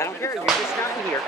I don't care. You're just not here.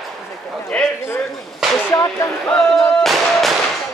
The shotgun parking up there.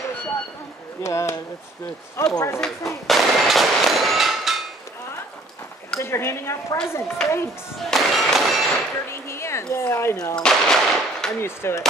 The shotgun. Yeah, it's, it's. Oh, forward. presents, thanks. Said you're handing out presents, thanks. Dirty hands. Yeah, I know. I'm used to it.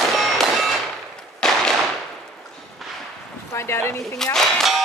Find out anything else?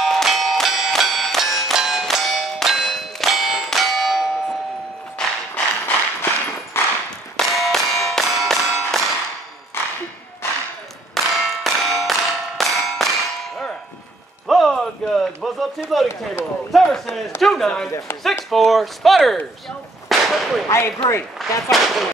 Goods, uh, buzz up to loading table. Timer says two nine six four sputters. I agree. That's.